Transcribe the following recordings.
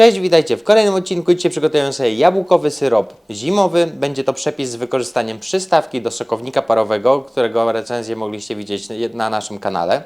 Cześć, witajcie w kolejnym odcinku. Dzisiaj przygotujemy sobie jabłkowy syrop zimowy. Będzie to przepis z wykorzystaniem przystawki do sokownika parowego, którego recenzję mogliście widzieć na naszym kanale.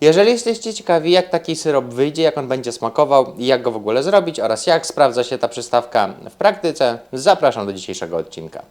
Jeżeli jesteście ciekawi, jak taki syrop wyjdzie, jak on będzie smakował i jak go w ogóle zrobić oraz jak sprawdza się ta przystawka w praktyce, zapraszam do dzisiejszego odcinka.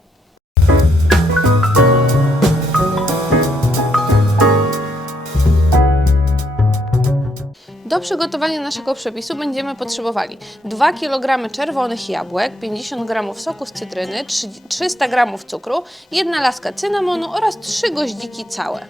Do przygotowania naszego przepisu będziemy potrzebowali 2 kg czerwonych jabłek, 50 g soku z cytryny, 3 300 g cukru, jedna laska cynamonu oraz 3 goździki całe.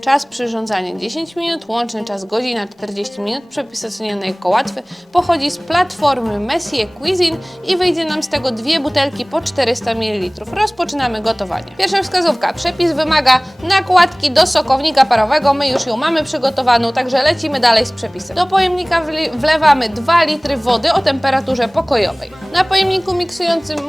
Czas przyrządzania 10 minut, łączny czas godzina 40 minut. Przepis oceniany jako łatwy pochodzi z platformy Messier Cuisine i wyjdzie nam z tego dwie butelki po 400 ml. Rozpoczynamy gotowanie. Pierwsza wskazówka. Przepis wymaga nakładki do sokownika parowego. My już ją mamy przygotowaną, także lecimy dalej z przepisem. Do pojemnika wlewamy 2 litry wody o temperaturze pokojowej. Na pojemniku miksującym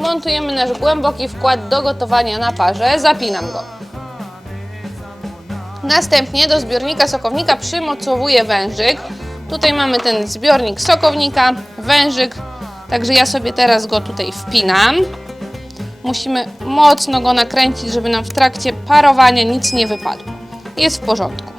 montujemy nasz głęboki wkład do gotowania na parze. Zapinam go. Następnie do zbiornika sokownika przymocowuję wężyk. Tutaj mamy ten zbiornik sokownika, wężyk, także ja sobie teraz go tutaj wpinam. Musimy mocno go nakręcić, żeby nam w trakcie parowania nic nie wypadło. Jest w porządku.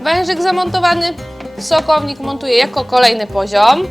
Wężyk zamontowany, sokownik montuję jako kolejny poziom.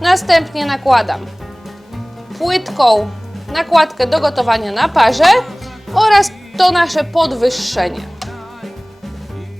Następnie nakładam płytką nakładkę do gotowania na parze oraz to nasze podwyższenie.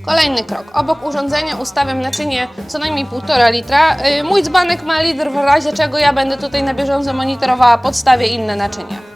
Kolejny krok. Obok urządzenia ustawiam naczynie co najmniej 1,5 litra. Yy, Mój dzbanek ma litr, w razie czego ja będę tutaj na bieżąco monitorowała podstawie inne naczynia.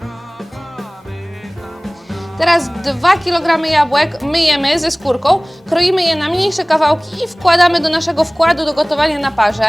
Teraz 2 kg jabłek myjemy ze skórką, kroimy je na mniejsze kawałki i wkładamy do naszego wkładu do gotowania na parze.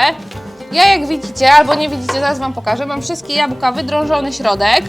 Ja jak widzicie, albo nie widzicie, zaraz Wam pokażę, mam wszystkie jabłka wydrążony środek,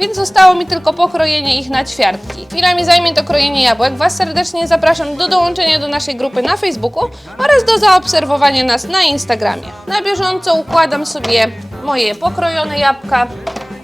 więc zostało mi tylko pokrojenie ich na ćwiartki. Chwila mi zajmie to krojenie jabłek. Was serdecznie zapraszam do dołączenia do naszej grupy na Facebooku oraz do zaobserwowania nas na Instagramie. Na bieżąco układam sobie moje pokrojone jabłka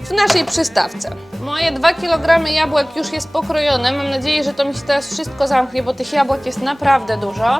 w naszej przystawce. Moje 2 kg jabłek już jest pokrojone. Mam nadzieję, że to mi się teraz wszystko zamknie, bo tych jabłek jest naprawdę dużo.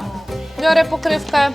Biorę pokrywkę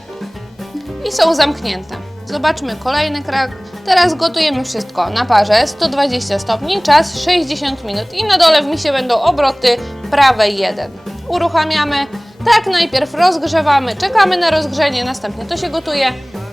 i są zamknięte. Zobaczmy kolejny krok. Teraz gotujemy wszystko na parze 120 stopni, czas 60 minut i na dole w misie będą obroty prawe 1. Uruchamiamy, tak najpierw rozgrzewamy, czekamy na rozgrzenie, następnie to się gotuje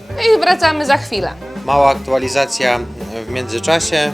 i wracamy za chwilę. Mała aktualizacja w międzyczasie.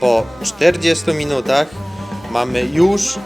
Po 40 minutach mamy już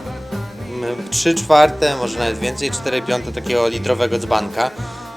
3 czwarte, może nawet więcej, 4 piąte takiego litrowego dzbanka.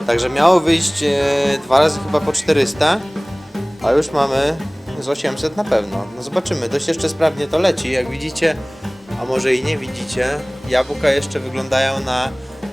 Także miało wyjść e, dwa razy chyba po 400, a już mamy z 800 na pewno. No zobaczymy, dość jeszcze sprawnie to leci. Jak widzicie, a może i nie widzicie, jabłka jeszcze wyglądają na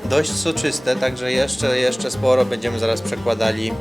dość soczyste, także jeszcze, jeszcze sporo będziemy zaraz przekładali,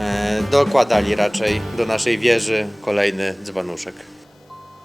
e, dokładali raczej do naszej wieży kolejny dzbanuszek.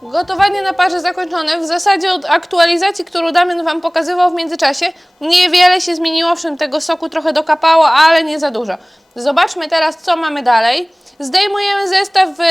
Gotowanie na parze zakończone. W zasadzie od aktualizacji, którą Damian Wam pokazywał w międzyczasie, niewiele się zmieniło, owszem tego soku trochę dokapało, ale nie za dużo. Zobaczmy teraz, co mamy dalej. Zdejmujemy zestaw y,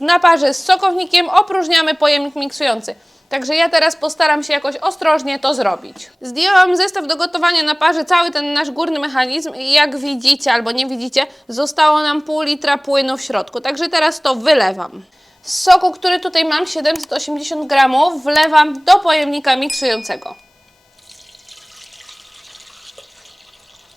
na parze z sokownikiem, opróżniamy pojemnik miksujący. Także ja teraz postaram się jakoś ostrożnie to zrobić. Zdjęłam zestaw do gotowania na parze, cały ten nasz górny mechanizm i jak widzicie albo nie widzicie, zostało nam pół litra płynu w środku. Także teraz to wylewam. Z soku, który tutaj mam, 780 gramów, wlewam do pojemnika miksującego.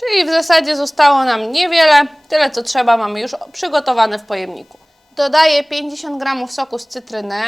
Czyli w zasadzie zostało nam niewiele, tyle co trzeba mamy już przygotowane w pojemniku. Dodaję 50 gramów soku z cytryny.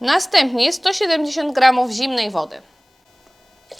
Następnie 170 gramów zimnej wody.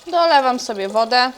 Dolewam sobie wodę.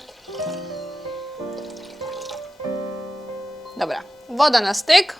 Dobra, woda na styk.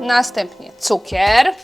Następnie cukier.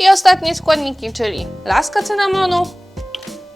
I ostatnie składniki, czyli laska cynamonu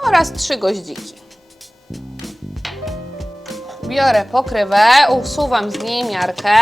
oraz trzy goździki. Biorę pokrywę, usuwam z niej miarkę.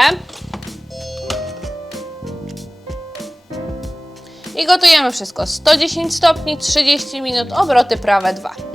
I gotujemy wszystko. 110 stopni, 30 minut, obroty prawe 2.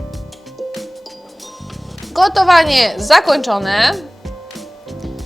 Gotowanie zakończone.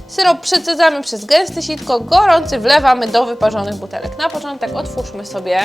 Syrop przecydzamy przez gęste sitko, gorący wlewamy do wyparzonych butelek. Na początek otwórzmy sobie.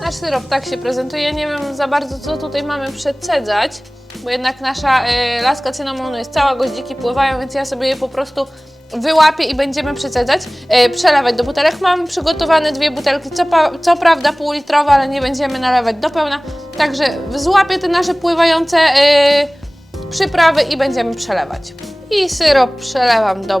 Nasz syrop tak się prezentuje. Nie wiem za bardzo, co tutaj mamy przecedzać, bo jednak nasza y, laska cynamonu jest cała, goździki pływają, więc ja sobie je po prostu wyłapię i będziemy przecedzać, y, przelewać do butelek. Mamy przygotowane dwie butelki, co, co prawda półlitrowe, ale nie będziemy nalewać do pełna. Także złapię te nasze pływające y, przyprawy i będziemy przelewać. I syrop przelewam do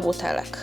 butelek.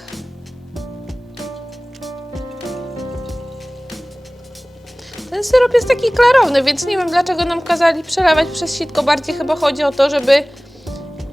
Ten syrop jest taki klarowny, więc nie wiem dlaczego nam kazali przelewać przez sitko. Bardziej chyba chodzi o to, żeby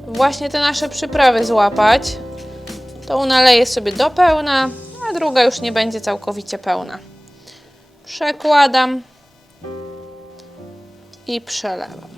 właśnie te nasze przyprawy złapać. To naleję sobie do pełna, a druga już nie będzie całkowicie pełna. Przekładam i przelewam.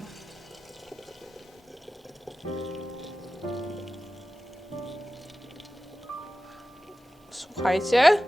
Słuchajcie,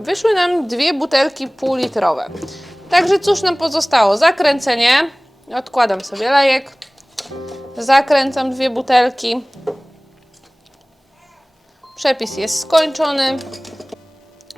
Wyszły nam dwie butelki półlitrowe. Także cóż nam pozostało? Zakręcenie. Odkładam sobie lejek. Zakręcam dwie butelki. Przepis jest skończony.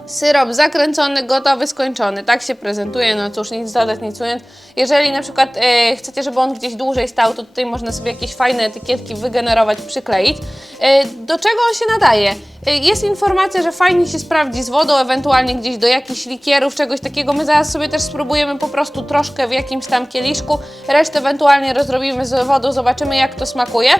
Syrop zakręcony, gotowy, skończony. Tak się prezentuje, no cóż, nic dodać, nic ująć. Jeżeli na przykład e, chcecie, żeby on gdzieś dłużej stał, to tutaj można sobie jakieś fajne etykietki wygenerować, przykleić. E, do czego on się nadaje? E, jest informacja, że fajnie się sprawdzi z wodą, ewentualnie gdzieś do jakichś likierów, czegoś takiego. My zaraz sobie też spróbujemy po prostu troszkę w jakimś tam kieliszku, resztę ewentualnie rozrobimy z wodą, zobaczymy jak to smakuje,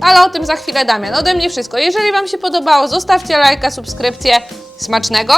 ale o tym za chwilę Damian. Ode mnie wszystko. Jeżeli Wam się podobało, zostawcie lajka, subskrypcję. Smacznego!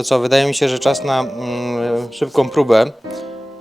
To co, wydaje mi się, że czas na mm, szybką próbę.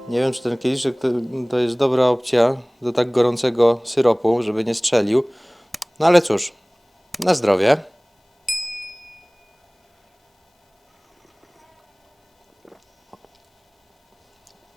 Nie wiem, czy ten kieliszek to, to jest dobra opcja do tak gorącego syropu, żeby nie strzelił. No ale cóż, na zdrowie.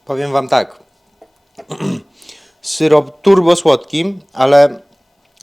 Powiem Wam tak. Syrop turbo słodki, ale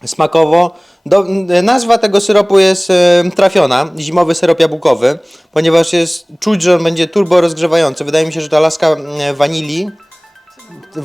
smakowo. Do, nazwa tego syropu jest e, trafiona, zimowy syrop jabłkowy, ponieważ jest czuć, że on będzie turbo rozgrzewający. Wydaje mi się, że ta laska e, wanilii,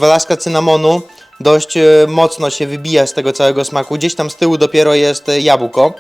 laska cynamonu dość e, mocno się wybija z tego całego smaku. Gdzieś tam z tyłu dopiero jest e, jabłko.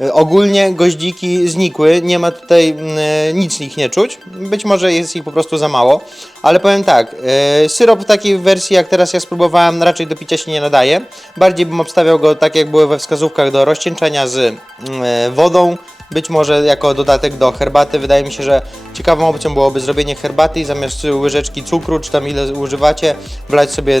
E, Ogólnie goździki znikły, nie ma tutaj mm, e, nic z nich nie czuć. Być może jest ich po prostu za mało, ale powiem tak, e, syrop w takiej wersji jak teraz ja spróbowałem raczej do picia się nie nadaje. Bardziej bym obstawiał go tak jak były we wskazówkach do rozcieńczenia z mm, wodą, być może jako dodatek do herbaty. Wydaje mi się, że ciekawą opcją byłoby zrobienie herbaty i zamiast łyżeczki cukru, czy tam ile używacie, wlać sobie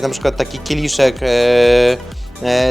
na przykład taki kieliszek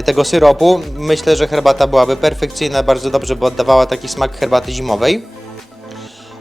tego syropu. Myślę, że herbata byłaby perfekcyjna, bardzo dobrze by oddawała taki smak herbaty zimowej.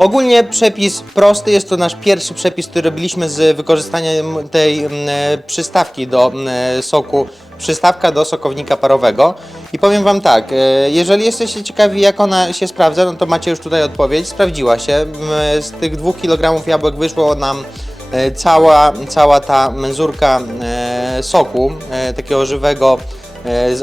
Ogólnie przepis prosty, jest to nasz pierwszy przepis, który robiliśmy z wykorzystaniem tej mm, e, przystawki do mm, e, soku, przystawka do sokownika parowego. I powiem Wam tak, e, jeżeli jesteście ciekawi jak ona się sprawdza, no to macie już tutaj odpowiedź, sprawdziła się. Mm, Z tych 2 kg jabłek wyszło nam e, cała, cała ta menzurka e, soku, e, takiego żywego, e, z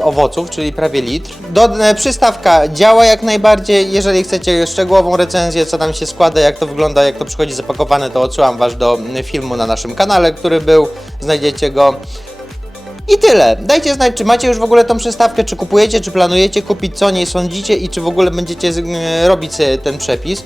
owoców, czyli prawie litr. Do, e, przystawka działa jak najbardziej. Jeżeli chcecie szczegółową recenzję, co tam się składa, jak to wygląda, jak to przychodzi zapakowane, to odsyłam Was do mm, filmu na naszym kanale, który był. Znajdziecie go. I tyle. Dajcie znać, czy macie już w ogóle tą przystawkę, czy kupujecie, czy planujecie kupić, co o niej sądzicie i czy w ogóle będziecie robić ten przepis.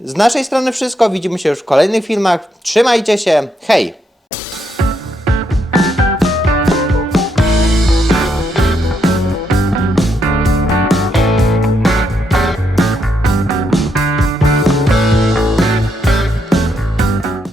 Z naszej strony wszystko. Widzimy się już w kolejnych filmach. Trzymajcie się. Hej!